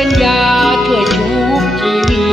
เป็นยาช่วยชุบชีวี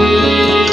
ต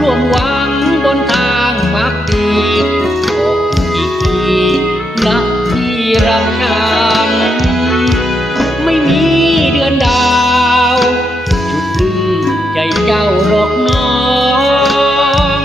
ร่วมหวังบนทางมักดีอกอีกทีนะที่รักนานไม่มีเดือนดาวจุดดึงใจเจ้ารอกน้อง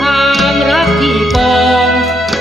ทางรักที่ปอง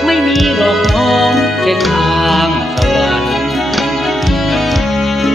ไม่มีรอกน้องเส้นทางสวรรค์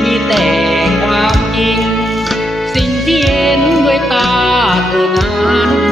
มีแต่ 啊。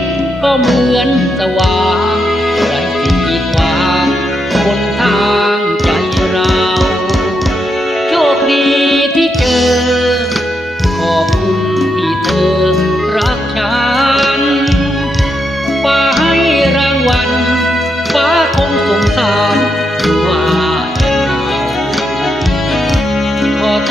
ตก็เหมือนสวรรค์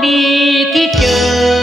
đi thì chờ